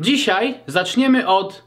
Dzisiaj zaczniemy od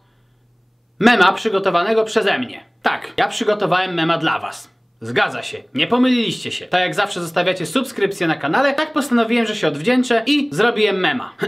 mema przygotowanego przeze mnie. Tak, ja przygotowałem mema dla was. Zgadza się, nie pomyliliście się. Tak jak zawsze zostawiacie subskrypcję na kanale, tak postanowiłem, że się odwdzięczę i zrobiłem mema.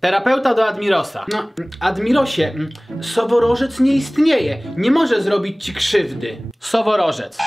Terapeuta do Admirosa. No, Admirosie, mm, Soworożec nie istnieje. Nie może zrobić ci krzywdy. Soworożec.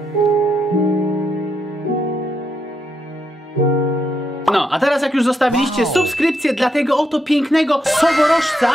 No, a teraz jak już zostawiliście subskrypcję dla tego oto pięknego soworożca,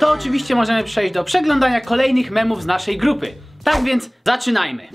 to oczywiście możemy przejść do przeglądania kolejnych memów z naszej grupy. Tak więc zaczynajmy.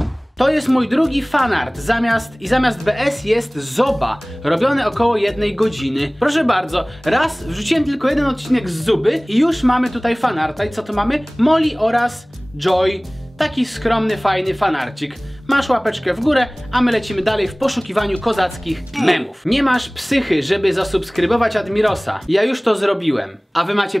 To jest mój drugi fanart. Zamiast, I zamiast BS jest Zoba, robiony około jednej godziny. Proszę bardzo, raz wrzuciłem tylko jeden odcinek z Zuby i już mamy tutaj fanarta. I co tu mamy? Molly oraz Joy. Taki skromny, fajny fanarcik. Masz łapeczkę w górę, a my lecimy dalej w poszukiwaniu kozackich memów. Nie masz psychy, żeby zasubskrybować Admirosa. Ja już to zrobiłem. A wy macie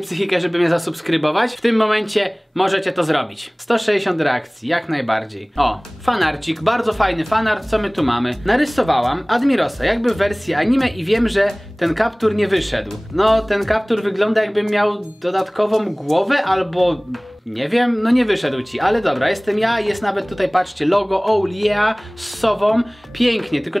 psychikę, żeby mnie zasubskrybować? W tym momencie możecie to zrobić. 160 reakcji, jak najbardziej. O, fanarcik, bardzo fajny fanart, co my tu mamy? Narysowałam Admirosa, jakby w wersji anime i wiem, że ten kaptur nie wyszedł. No, ten kaptur wygląda jakbym miał dodatkową głowę albo nie wiem, no nie wyszedł ci, ale dobra, jestem ja, jest nawet tutaj, patrzcie, logo Oh Yeah z sową, pięknie, tylko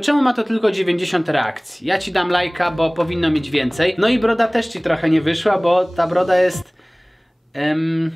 czemu ma to tylko 90 reakcji? Ja ci dam lajka, bo powinno mieć więcej. No i broda też ci trochę nie wyszła, bo ta broda jest...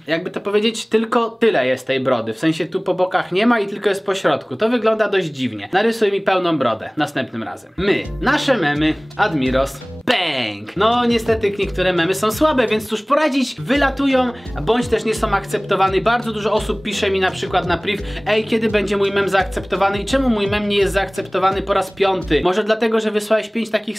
Jakby to powiedzieć, tylko tyle jest tej brody. W sensie tu po bokach nie ma i tylko jest po środku. To wygląda dość dziwnie. Narysuj mi pełną brodę następnym razem. My, nasze memy, Admiros, Bang! No niestety niektóre memy są słabe, więc cóż poradzić, wylatują, bądź też nie są akceptowane. Bardzo dużo osób pisze mi na przykład na priv, ej, kiedy będzie mój mem zaakceptowany i czemu mój mem nie jest zaakceptowany po raz piąty? Może dlatego, że wysłałeś pięć takich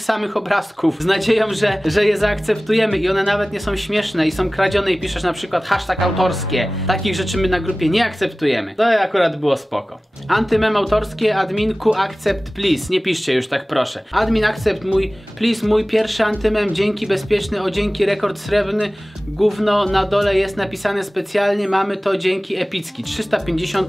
samych obrazków z nadzieją, że, że je zaakceptujemy i one nawet nie są śmieszne i są kradzione i piszesz na przykład hashtag autorskie. Takich rzeczy my na grupie nie akceptujemy. To akurat było spoko. Antymem autorskie, adminku accept please. Nie piszcie już tak proszę. Admin accept mój, please mój pierwszy antymem, dzięki bezpieczny, o dzięki rekord srebrny, gówno na dole jest napisane specjalnie, mamy to dzięki epicki, 350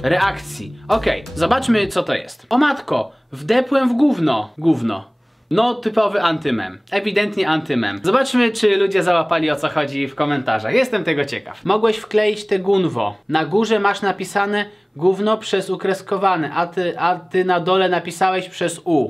reakcji. Okej, okay, zobaczmy co to jest. O matko, wdepłem w gówno, gówno. No, typowy antymem. Ewidentnie antymem. Zobaczmy, czy ludzie załapali o co chodzi w komentarzach. Jestem tego ciekaw. Mogłeś wkleić te gunwo. Na górze masz napisane gówno przez ukreskowane, a ty, a ty na dole napisałeś przez U.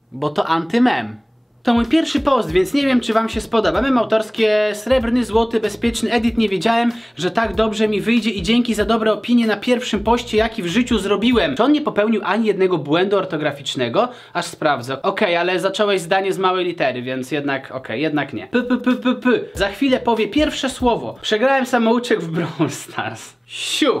Bo to antymem. To mój pierwszy post, więc nie wiem czy wam się spodoba. Mem autorskie, srebrny, złoty, bezpieczny edit. Nie wiedziałem, że tak dobrze mi wyjdzie i dzięki za dobre opinie na pierwszym poście, jaki w życiu zrobiłem. Czy on nie popełnił ani jednego błędu ortograficznego? Aż sprawdzę. Okej, okay, ale zacząłeś zdanie z małej litery, więc jednak, okej, okay, jednak nie. P, p, p, p, p. Za chwilę powie pierwsze słowo. Przegrałem samouczek w Brawl Stars. Siu,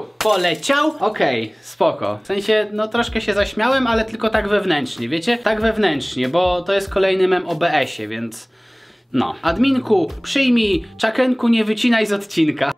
poleciał? Okej, okay, spoko. W sensie, no troszkę się zaśmiałem, ale tylko tak wewnętrznie, wiecie? Tak wewnętrznie, bo to jest kolejny mem o BS-ie, więc... No. Adminku, przyjmij, czakenku nie wycinaj z odcinka.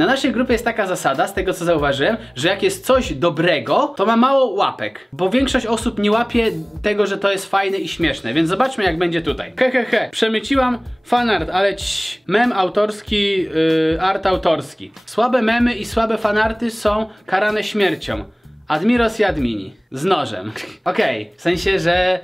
Na naszej grupie jest taka zasada, z tego co zauważyłem, że jak jest coś dobrego, to ma mało łapek, bo większość osób nie łapie tego, że to jest fajne i śmieszne, więc zobaczmy jak będzie tutaj. Hehehe, he, he. przemyciłam fanart, ale cii, mem autorski, yy, art autorski. Słabe memy i słabe fanarty są karane śmiercią. Admiros i admini. Z nożem. Okej, okay, w sensie, że...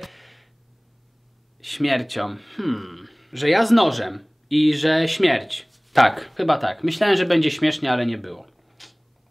Śmiercią. Hmm. Że ja z nożem. I że śmierć. Tak, chyba tak. Myślałem, że będzie śmiesznie, ale nie było.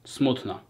Smutno.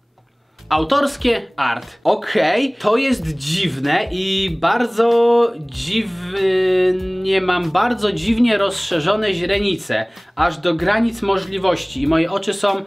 Autorskie art. Okej, okay, to jest dziwne i bardzo dziwnie, mam bardzo dziwnie rozszerzone źrenice, aż do granic możliwości i moje oczy są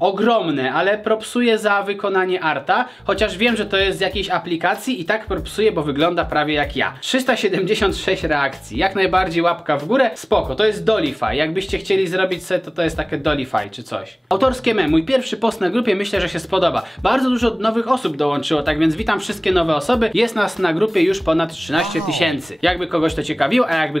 ogromne, ale propsuję za wykonanie arta, chociaż wiem, że to jest z jakiejś aplikacji i tak propsuję, bo wygląda prawie jak ja. 376 reakcji, jak najbardziej łapka w górę, spoko, to jest Dolify, jakbyście chcieli zrobić sobie, to to jest takie Dolify czy coś. Autorskie mem, mój pierwszy post na grupie, myślę, że się spodoba. Bardzo dużo nowych osób dołączyło, tak więc witam wszystkie nowe osoby, jest nas na grupie już ponad 13 tysięcy. Jakby kogoś to ciekawiło, a jakby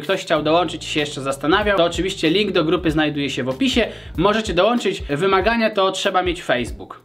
ktoś chciał dołączyć i się jeszcze zastanawiał, to oczywiście link do grupy znajduje się w opisie, możecie dołączyć, wymagania to trzeba mieć Facebook.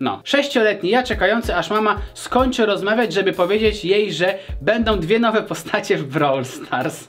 No, sześcioletni ja czekający aż mama skończy rozmawiać, żeby powiedzieć jej, że będą dwie nowe postacie w Brawl Stars.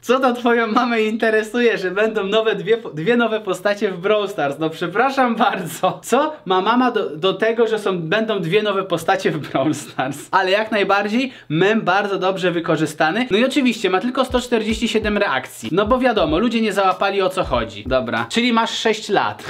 Co to twoją mamę interesuje, że będą nowe dwie, dwie nowe postacie w Brawl Stars? No przepraszam bardzo. Co ma mama do, do tego, że są, będą dwie nowe postacie w Brawl Stars? Ale jak najbardziej, mem bardzo dobrze wykorzystany. No i oczywiście ma tylko 147 reakcji. No bo wiadomo, ludzie nie załapali o co chodzi. Dobra, czyli masz 6 lat.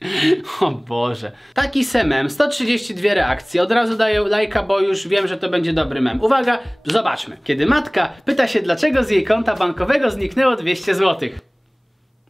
O Boże. Taki semem, 132 reakcje. Od razu daję lajka, bo już wiem, że to będzie dobry mem. Uwaga, zobaczmy. Kiedy matka pyta się, dlaczego z jej konta bankowego zniknęło 200 zł.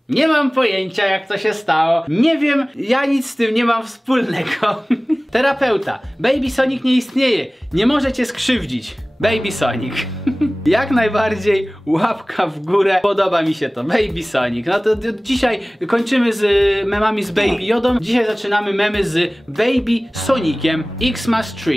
Nie mam pojęcia, jak to się stało. Nie wiem, ja nic z tym nie mam wspólnego. Terapeuta. Baby Sonic nie istnieje. Nie możecie skrzywdzić. Baby Sonic. Jak najbardziej łapka w górę. Podoba mi się to. Baby Sonic. No to, dzisiaj kończymy z y, memami z Baby Jodą. Dzisiaj zaczynamy memy z Baby Soniciem. X masz 3.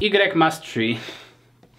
Y masz 3.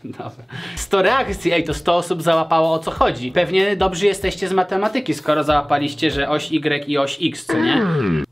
Dobra. 100 reakcji, ej, to 100 osób załapało o co chodzi. Pewnie dobrzy jesteście z matematyki, skoro załapaliście, że oś Y i oś X, co nie?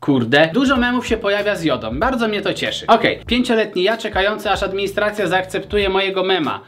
Kurde. Dużo memów się pojawia z jodą, bardzo mnie to cieszy. Okej, okay. pięcioletni ja czekający, aż administracja zaakceptuje mojego mema.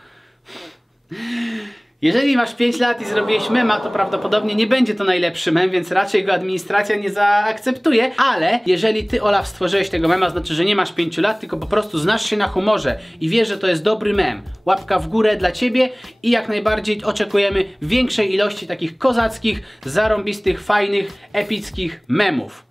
Jeżeli masz 5 lat i zrobiłeś mema, to prawdopodobnie nie będzie to najlepszy mem, więc raczej go administracja nie zaakceptuje, ale jeżeli ty Olaf stworzyłeś tego mema, znaczy, że nie masz 5 lat, tylko po prostu znasz się na humorze i wiesz, że to jest dobry mem. Łapka w górę dla ciebie i jak najbardziej oczekujemy większej ilości takich kozackich, zarąbistych, fajnych, epickich memów.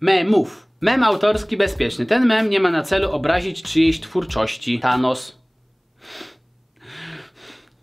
Memów. Mem autorski bezpieczny. Ten mem nie ma na celu obrazić czyjejś twórczości. Thanos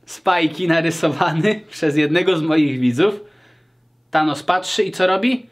spajki narysowany przez jednego z moich widzów. Thanos patrzy i co robi?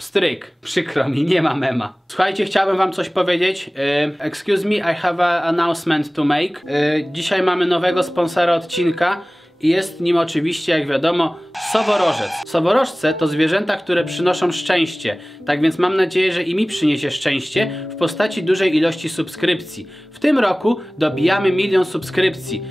Stryk. Przykro mi, nie ma mema. Słuchajcie, chciałbym wam coś powiedzieć. Uh, excuse me, I have an announcement to make. Uh, dzisiaj mamy nowego sponsora odcinka i jest nim oczywiście, jak wiadomo, soworożec. Soworożce to zwierzęta, które przynoszą szczęście. Tak więc mam nadzieję, że i mi przyniesie szczęście w postaci dużej ilości subskrypcji. W tym roku dobijamy milion subskrypcji.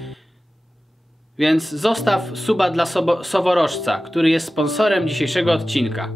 Więc zostaw suba dla Soworożca, który jest sponsorem dzisiejszego odcinka.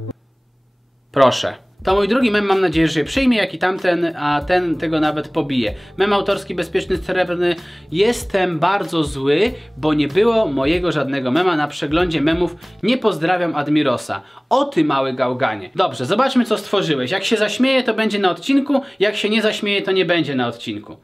Proszę. To mój drugi mem, mam nadzieję, że je przyjmie, jak i tamten, a ten tego nawet pobije. Mem autorski bezpieczny srebrny. Jestem bardzo zły, bo nie było mojego żadnego mema na przeglądzie memów. Nie pozdrawiam Admirosa. O ty mały gałganie. Dobrze, zobaczmy co stworzyłeś. Jak się zaśmieje, to będzie na odcinku. Jak się nie zaśmieje, to nie będzie na odcinku.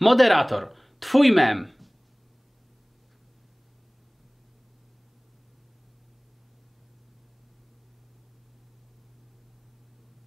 Moderator. Twój mem.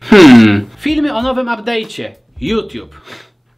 Hmm. Filmy o nowym update'cie. YouTube.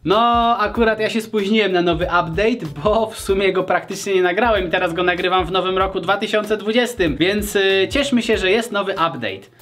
No, akurat ja się spóźniłem na nowy update, bo w sumie go praktycznie nie nagrałem i teraz go nagrywam w nowym roku 2020, więc yy, cieszmy się, że jest nowy update.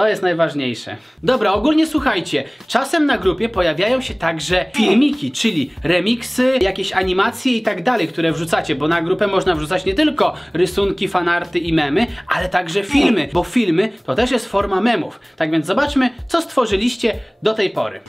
To jest najważniejsze. Dobra, ogólnie słuchajcie, czasem na grupie pojawiają się także filmiki, czyli remiksy, jakieś animacje i tak dalej, które wrzucacie, bo na grupę można wrzucać nie tylko rysunki, fanarty i memy, ale także filmy, bo filmy to też jest forma memów. Tak więc zobaczmy, co stworzyliście do tej pory.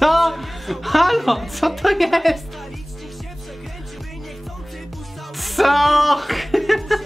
Co? Halo, co to jest? Co?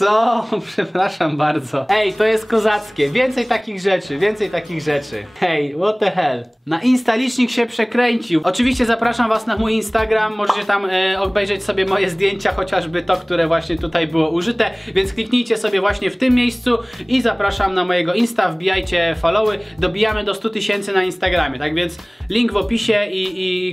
Co? Przepraszam bardzo. Ej, to jest kozackie. Więcej takich rzeczy, więcej takich rzeczy. Hej, what the hell. Na Insta licznik się przekręcił. Oczywiście zapraszam was na mój Instagram. Możecie tam e, obejrzeć sobie moje zdjęcia, chociażby to, które właśnie tutaj było użyte. Więc kliknijcie sobie właśnie w tym miejscu i zapraszam na mojego Insta. Wbijajcie followy. Dobijamy do 100 tysięcy na Instagramie. Tak więc link w opisie i, i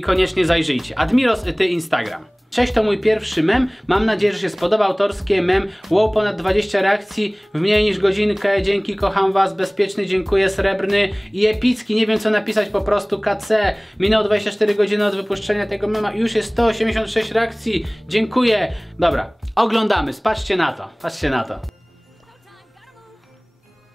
koniecznie zajrzyjcie. Admiros, ty Instagram. Cześć, to mój pierwszy mem. Mam nadzieję, że się spodoba autorskie mem. Wow, ponad 20 reakcji w mniej niż godzinkę. Dzięki, kocham was. Bezpieczny, dziękuję, srebrny i epicki. Nie wiem co napisać, po prostu KC. Minęło 24 godziny od wypuszczenia tego mema. Już jest 186 reakcji. Dziękuję. Dobra, oglądamy. Spatrzcie na to. Patrzcie na to.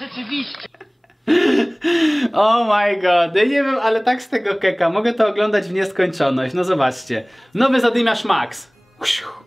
Rzeczywiście. Oh my god, nie wiem, ale tak z tego keka, mogę to oglądać w nieskończoność, no zobaczcie. Nowy zadymiarz Max.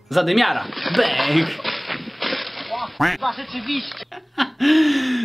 Zadymiara. Bang. Kurwa, rzeczywiście.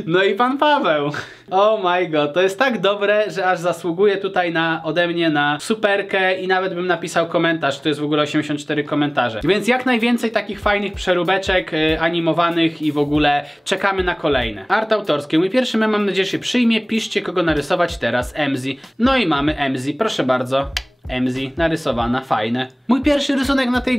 No i pan Paweł. Oh my god, to jest tak dobre, że aż zasługuje tutaj na ode mnie na superkę i nawet bym napisał komentarz. To jest w ogóle 84 komentarze. Więc jak najwięcej takich fajnych przeróbeczek y, animowanych i w ogóle czekamy na kolejne. Art autorskie. Mój pierwszy mem mam nadzieję się przyjmie. Piszcie kogo narysować teraz. Emzy. No i mamy Emzy. Proszę bardzo. Emzy, narysowana, fajne. Mój pierwszy rysunek na tej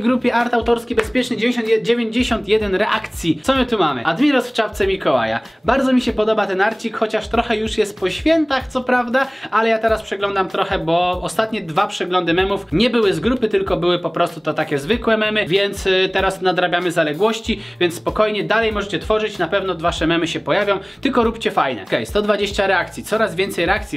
grupie art autorski bezpieczny 90, 91 reakcji. Co my tu mamy? Admiros w czapce Mikołaja. Bardzo mi się podoba ten arcik, chociaż trochę już jest po świętach, co prawda, ale ja teraz przeglądam trochę, bo ostatnie dwa przeglądy memów nie były z grupy, tylko były po prostu to takie zwykłe memy, więc y, teraz nadrabiamy zaległości, więc spokojnie dalej możecie tworzyć, na pewno wasze memy się pojawią, tylko róbcie fajne. Ok, 120 reakcji, coraz więcej reakcji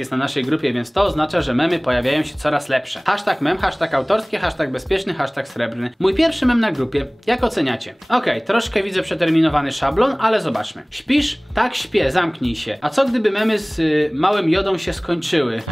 jest na naszej grupie, więc to oznacza, że memy pojawiają się coraz lepsze. Hashtag mem, hashtag autorskie, hashtag bezpieczny, hashtag srebrny. Mój pierwszy mem na grupie. Jak oceniacie? Okej, troszkę widzę przeterminowany szablon, ale zobaczmy. Śpisz? Tak, śpię, zamknij się. A co gdyby memy z y, małym jodą się skończyły?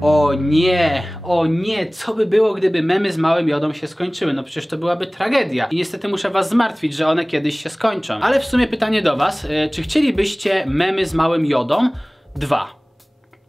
O nie, o nie, co by było, gdyby memy z małym jodą się skończyły? No przecież to byłaby tragedia. I niestety muszę was zmartwić, że one kiedyś się skończą. Ale w sumie pytanie do was, y, czy chcielibyście memy z małym jodą? Dwa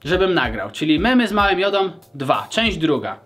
żebym nagrał, czyli memy z małym jodą 2, część druga.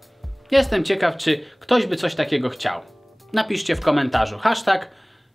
Jestem ciekaw, czy ktoś by coś takiego chciał. Napiszcie w komentarzu hashtag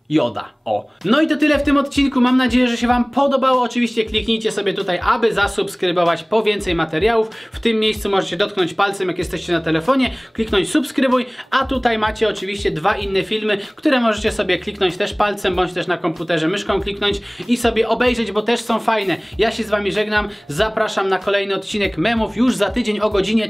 Joda. O. No i to tyle w tym odcinku. Mam nadzieję, że się Wam podobało. Oczywiście kliknijcie sobie tutaj, aby zasubskrybować po więcej materiałów. W tym miejscu możecie dotknąć palcem, jak jesteście na telefonie, kliknąć subskrybuj, a tutaj macie oczywiście dwa inne filmy, które możecie sobie kliknąć też palcem, bądź też na komputerze myszką kliknąć i sobie obejrzeć, bo też są fajne. Ja się z Wami żegnam. Zapraszam na kolejny odcinek memów już za tydzień o godzinie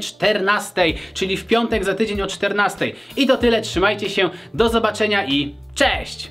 14, czyli w piątek za tydzień o 14. I to tyle. Trzymajcie się. Do zobaczenia i cześć!